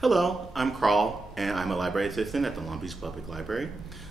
Hello, I'm Carl, and I'm a library assistant at the Long Beach Public Library.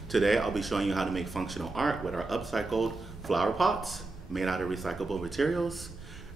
Today, I'll be showing you how to make functional art with our upcycled flower pots made out of recyclable materials.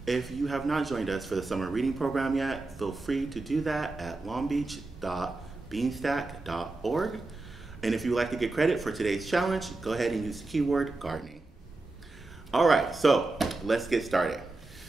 If you have not joined us for the summer reading program yet, feel free to do that at longbeach.beanstack.org. And if you would like to get credit for today's challenge, go ahead and use the keyword gardening. All right, so let's get started.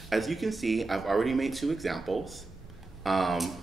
As you can see, I've already made two examples. Um,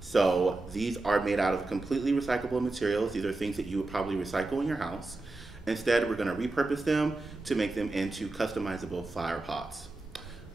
so these are made out of completely recyclable materials. These are things that you would probably recycle in your house. Instead, we're gonna repurpose them to make them into customizable flower pots.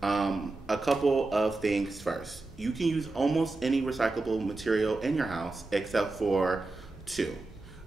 Um, a couple of things first. You can use almost any recyclable material in your house except for two.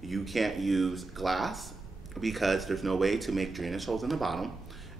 You can't use glass because there's no way to make drainage holes in the bottom.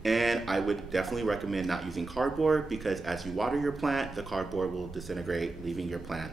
And I would definitely recommend not using cardboard because as you water your plant, the cardboard will disintegrate, leaving your plant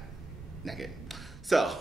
naked. So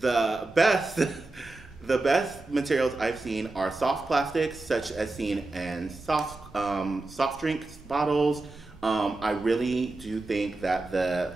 the best the best materials I've seen are soft plastics, such as seen in soft um, soft drink bottles. Um, I really do think that the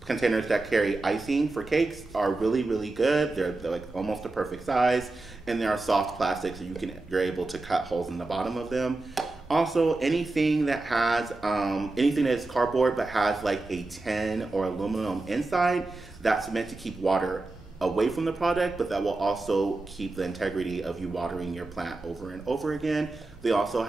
containers that carry icing for cakes are really really good. They're, they're like almost a perfect size, and they are soft plastics, so you can you're able to cut holes in the bottom of them. Also, anything that has um, anything that is cardboard but has like a tin or aluminum inside, that's meant to keep water away from the product, but that will also keep the integrity of you watering your plant over and over again. They also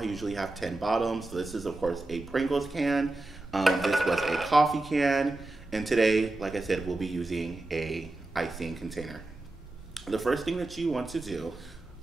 usually have 10 bottoms. So this is of course a Pringles can. Um, this was a coffee can. And today, like I said, we'll be using a icing container. The first thing that you want to do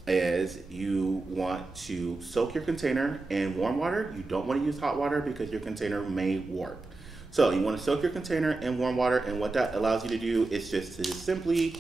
is you want to soak your container in warm water. You don't want to use hot water because your container may warp. So you want to soak your container in warm water and what that allows you to do is just to simply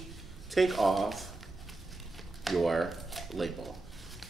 take off your label.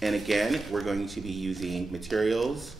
And again, we're going to be using materials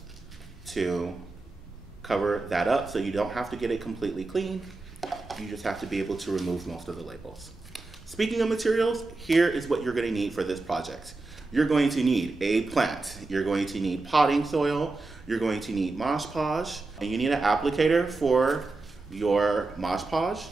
to cover that up so you don't have to get it completely clean. You just have to be able to remove most of the labels. Speaking of materials, here is what you're gonna need for this project. You're going to need a plant. You're going to need potting soil. You're going to need Mod Podge. And you need an applicator for your Mod Podge.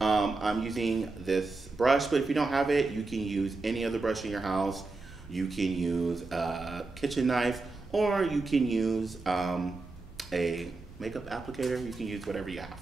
Um, I'm using this brush, but if you don't have it, you can use any other brush in your house. You can use a kitchen knife, or you can use um, a makeup applicator. You can use whatever you have.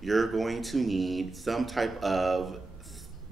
You're going to need some type of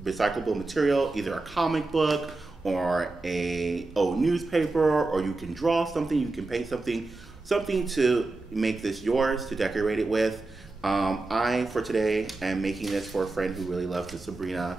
recyclable material, either a comic book or a old newspaper, or you can draw something, you can paint something, something to make this yours to decorate it with. Um, I, for today, am making this for a friend who really loves the Sabrina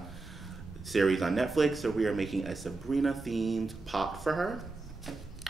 series on Netflix. So we are making a Sabrina themed pot for her.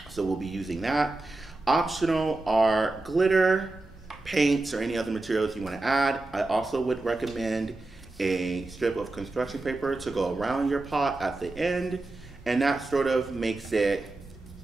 So we'll be using that. Optional are glitter, paints, or any other materials you want to add. I also would recommend a strip of construction paper to go around your pot at the end and that sort of makes it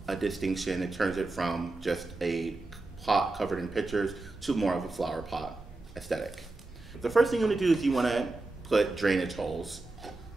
a distinction. It turns it from just a pot covered in pictures to more of a flower pot aesthetic. The first thing you want to do is you want to put drainage holes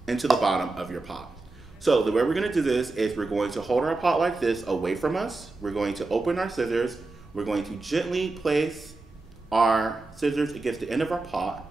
into the bottom of your pot. So the way we're going to do this is we're going to hold our pot like this away from us. We're going to open our scissors. We're going to gently place our scissors against the end of our pot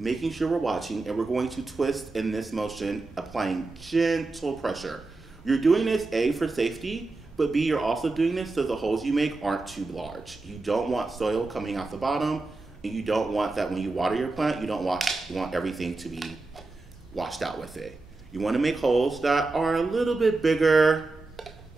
making sure we're watching, and we're going to twist in this motion, applying gentle pressure. You're doing this A for safety, but B, you're also doing this so the holes you make aren't too large. You don't want soil coming out the bottom, and you don't want that when you water your plant, you don't want, you want everything to be washed out with it. You want to make holes that are a little bit bigger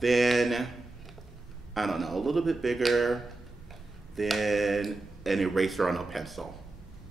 than, I don't know, a little bit bigger than an eraser on a pencil.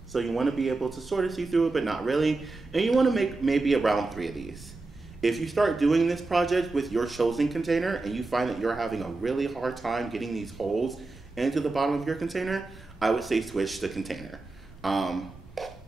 So you want to be able to sort of see through it, but not really. And you want to make maybe around three of these. If you start doing this project with your chosen container and you find that you're having a really hard time getting these holes into the bottom of your container, I would say switch the container. Um,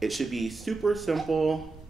it should be super simple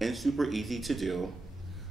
and super easy to do.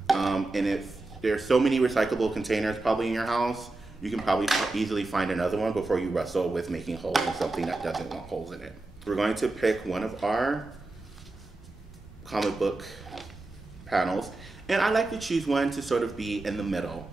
Um, and if there's so many recyclable containers probably in your house, you can probably easily find another one before you wrestle with making holes in something that doesn't want holes in it. We're going to pick one of our comic book panels, and I like to choose one to sort of be in the middle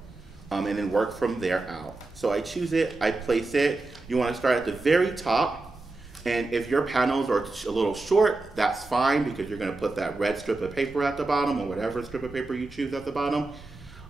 um, and then work from there out. So I choose it, I place it. You want to start at the very top And if your panels are a little short, that's fine because you're gonna put that red strip of paper at the bottom or whatever strip of paper you choose at the bottom.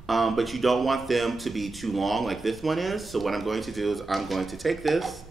Um, but you don't want them to be too long like this one is. So what I'm going to do is I'm going to take this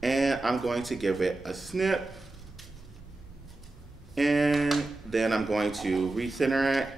and I'm going to give it a snip. And then I'm going to recenter it.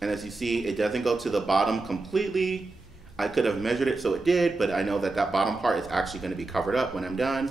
And as you see, it doesn't go to the bottom completely. I could have measured it so it did, but I know that that bottom part is actually gonna be covered up when I'm done.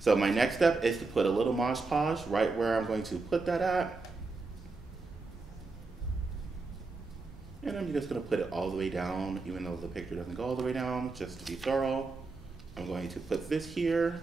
So my next step is to put a little Mod Podge right where I'm going to put that at. And I'm just gonna put it all the way down, even though the picture doesn't go all the way down, just to be thorough. I'm going to put this here.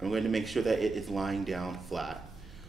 I'm going to make sure that it is lying down flat.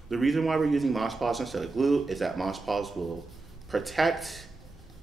The reason why we're using Mod Podge instead of glue is that Mod Podge will protect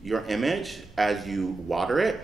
your image as you water it.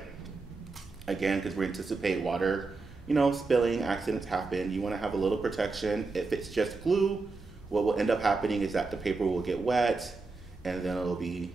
Again, because we anticipate water, you know, spilling, accidents happen. You want to have a little protection. If it's just glue, what will end up happening is that the paper will get wet and then it'll be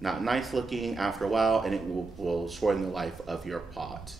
not nice looking after a while and it will, will shorten the life of your pot.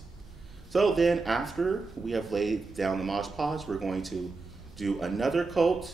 So then after we have laid down the Mod Podge, we're going to do another coat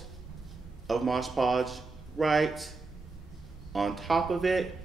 of Mod Podge right on top of it.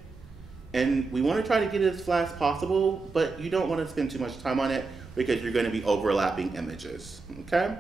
And we want to try to get it as flat as possible, but you don't want to spend too much time on it because you're going to be overlapping images, okay?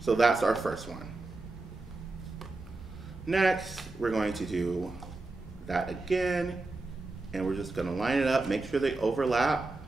So that's our first one. Next, we're going to do that again, and we're just gonna line it up, make sure they overlap.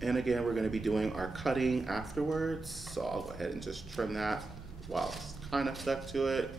And again, we're gonna be doing our cutting afterwards, so I'll go ahead and just trim that while it's kind of stuck to it.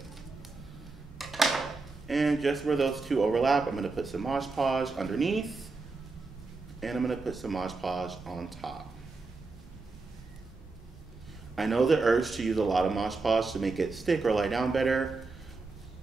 And just where those two overlap, I'm gonna put some Mod Podge underneath, and I'm gonna put some Mod Podge on top. I know the urge to use a lot of Mod Podge to make it stick or lie down better,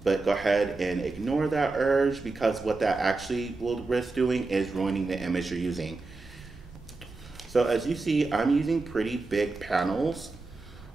but go ahead and ignore that urge because what that actually will risk doing is ruining the image you're using. So as you see, I'm using pretty big panels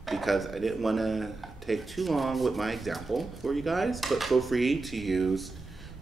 because I didn't want to take too long with my example for you guys, but feel free to use,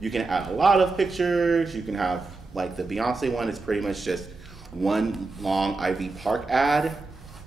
you can add a lot of pictures, you can have, like the Beyonce one is pretty much just one long Ivy Park ad,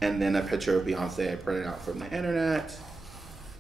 and then a picture of Beyonce I printed out from the internet,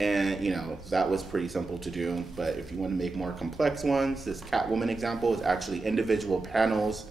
and you know that was pretty simple to do but if you want to make more complex ones this catwoman example is actually individual panels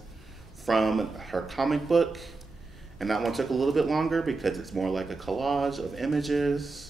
from her comic book and that one took a little bit longer because it's more like a collage of images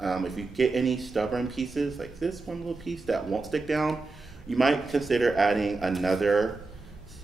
um, if you get any stubborn pieces like this one little piece that won't stick down you might consider adding another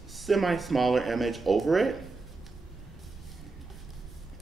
semi smaller image over it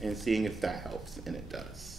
and seeing if that helps and it does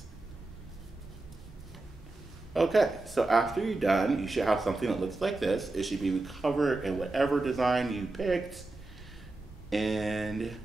Okay, so after you're done, you should have something that looks like this. It should be covered in whatever design you picked. And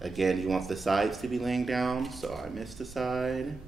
again, you want the sides to be laying down, so I missed the side.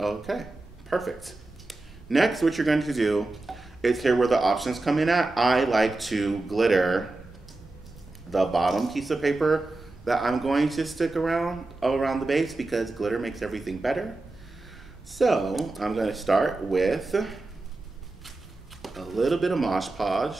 Okay, perfect. Next, what you're going to do is here where the options come in at. I like to glitter the bottom piece of paper that I'm going to stick around around the base because glitter makes everything better. So I'm going to start with a little bit of Mod Podge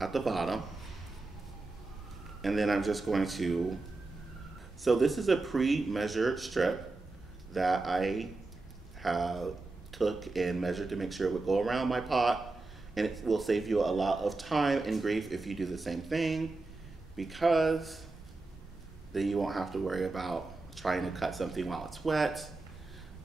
at the bottom. And then I'm just going to, so this is a pre-measured strip that I have took and measured to make sure it would go around my pot and it will save you a lot of time and grief if you do the same thing because then you won't have to worry about trying to cut something while it's wet.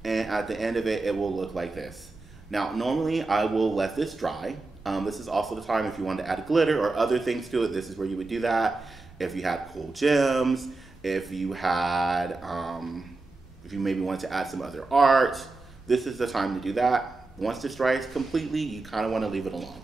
And at the end of it, it will look like this. Now, normally I will let this dry. Um, this is also the time if you want to add glitter or other things to it, this is where you would do that. If you had cool gems, if you had, um, if you maybe want to add some other art, this is the time to do that. Once this dries completely, you kind of want to leave it alone.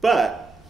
But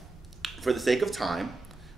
for the sake of time,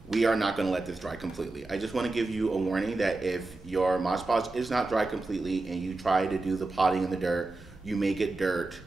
we are not going to let this dry completely. I just want to give you a warning that if your Mod Podge is not dry completely and you try to do the potting in the dirt, you may get dirt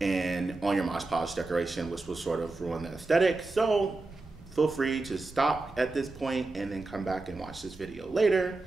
and on your Mod Podge decoration, which will sort of ruin the aesthetic. So feel free to stop at this point and then come back and watch this video later.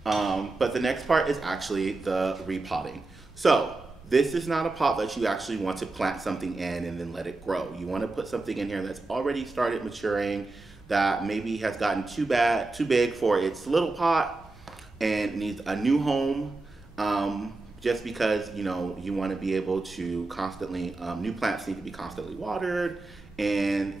Um, but the next part is actually the repotting. So this is not a pot that you actually want to plant something in and then let it grow. You want to put something in here that's already started maturing, that maybe has gotten too bad, too big for its little pot and needs a new home. Um, just because you know you want to be able to constantly um, new plants need to be constantly watered and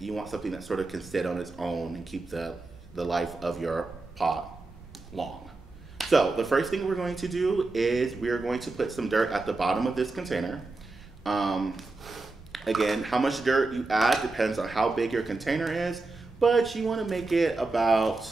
you want something that sort of can sit on its own and keep the the life of your pot long. So the first thing we're going to do is we are going to put some dirt at the bottom of this container. Um, again how much dirt you add depends on how big your container is but you want to make it about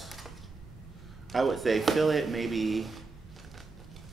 i would say fill it maybe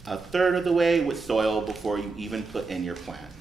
a third of the way with soil before you even put in your plant.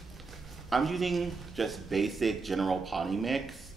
I'm using just basic general potting mix.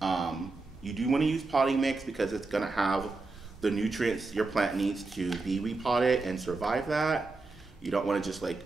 Um, you do want to use potting mix because it's going to have the nutrients your plant needs to be repotted and survive that. You don't want to just like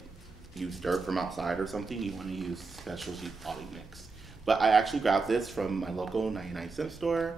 use dirt from outside or something. You want to use specialty potting mix. But I actually grabbed this from my local 99 cent store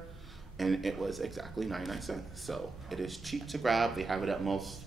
and it was exactly 99 cents. So it is cheap to grab. They have it at most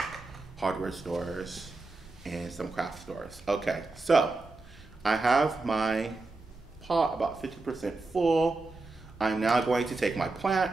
hardware stores, and some craft stores. Okay, so I have my pot about 50% full. I'm now going to take my plant.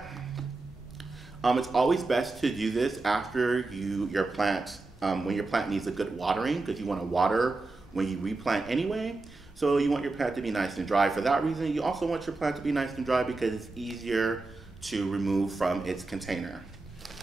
Um, it's always best to do this after you your plant, um, when your plant needs a good watering, because you want to water when you replant anyway. So you want your plant to be nice and dry for that reason. You also want your plant to be nice and dry because it's easier to remove from its container.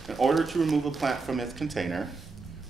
In order to remove a plant from its container,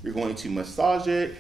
you're going to massage it,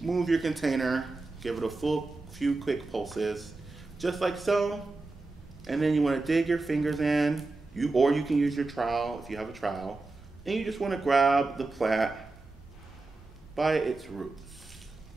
move your container, give it a full few quick pulses, just like so. And then you want to dig your fingers in, you or you can use your trowel if you have a trowel, and you just want to grab the plant by its roots.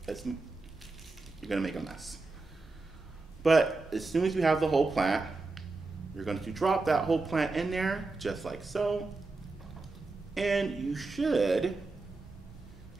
You're gonna make a mess. But as soon as you have the whole plant, you're going to drop that whole plant in there, just like so. And you should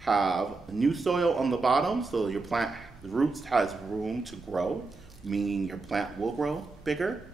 have new soil on the bottom so your plant roots has room to grow, meaning your plant will grow bigger.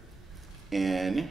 And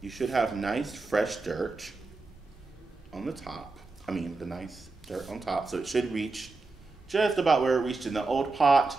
you should have nice fresh dirt on the top. I mean the nice dirt on top. So it should reach just about where it reached in the old pot.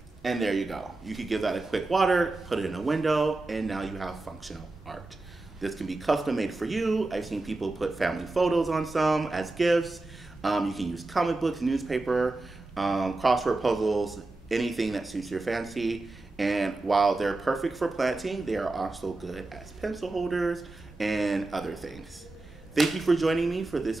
And there you go. You could give that a quick water, put it in a window, and now you have functional art. This can be custom made for you. I've seen people put family photos on some as gifts. Um, you can use comic books, newspaper, um, crossword puzzles, anything that suits your fancy. And while they're perfect for planting, they are also good as pencil holders and other things. Thank you for joining me for this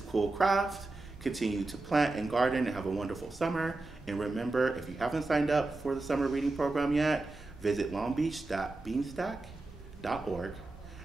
cool craft. Continue to plant and garden and have a wonderful summer. And remember, if you haven't signed up for the summer reading program yet, visit longbeach.beanstack.org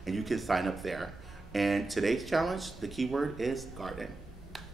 and you can sign up there. And today's challenge, the keyword is garden.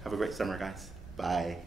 Have a great summer, guys. Bye.